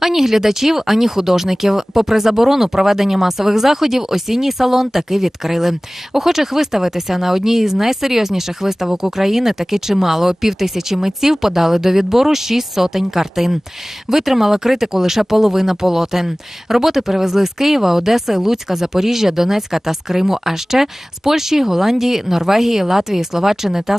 Ані глядачів, ані художників. Попри заборону проведення масових заходів, осінній салон таки відкрили. Охочих виставитися на одній із найсерйозніших виставок України таки чимало. Півтисячі митців подали до відбору шість сотень картин. Витримала критику лише половина полотен. Роботи перевезли з Києва, Одеси, Луцька, Запоріжжя, Донецька та з Криму, а ще з Польщі, Голландії, Норвегії, Латвії, Словаччини та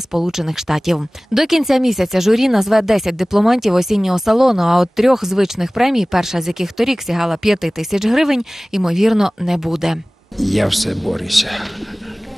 Сполучених Штатів. До кінця місяця журі назве 10 дипломантів осіннього салону. А от трьох звичних премій, перша з яких торік сягала 5 тисяч гривень, ймовірно, не буде. Я все борюся.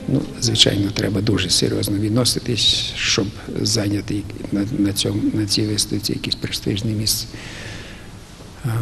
Ну, звичайно, треба дуже серйозно відноситись, щоб зайняти на, на, цьому, на цій виставці якесь престижне місце.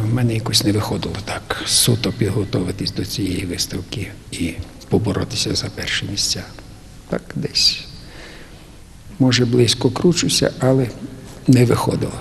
В мене якось не виходило так суто підготуватись до цієї виставки і поборотися за перші місця. Так десь. Може, близько кручуся, але не виходило.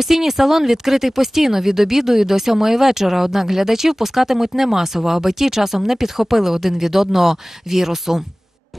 Осінній салон відкритий постійно від обіду і до сьомої вечора. Однак глядачів пускатимуть не масово, аби ті часом не підхопили один від одного вірусу.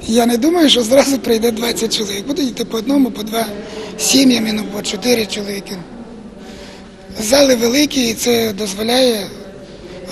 Я не думаю, що зразу прийде 20 чоловік. Будуть йти по одному, по два сім'ями, ну по чотири чоловіки. Зали великі, і це дозволяє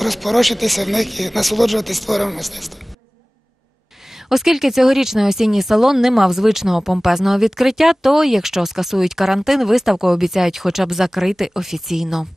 розпорошитися в них і насолоджуватись творами мистецтва. Оскільки цьогорічний осінній салон не мав звичного помпезного відкриття, то якщо скасують карантин, виставку обіцяють хоча б закрити офіційно.